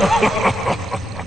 Ha ha ha ha ha!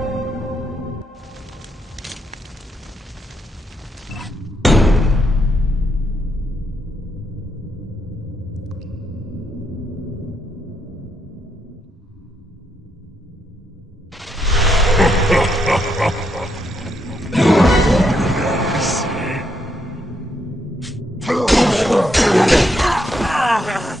Ah!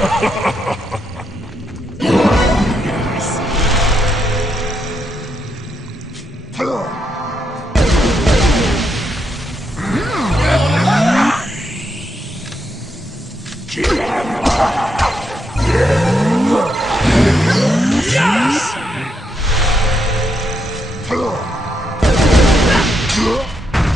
Oh!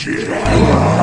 Chihuahua.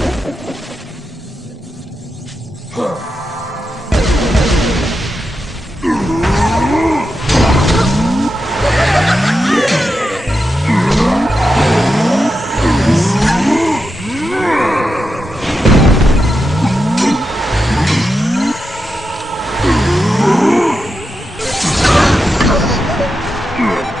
Jr.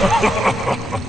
ハハハハ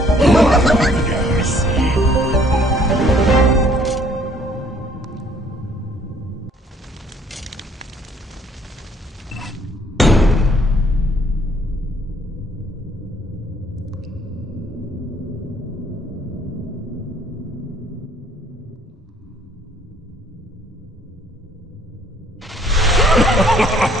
Ha ha ha!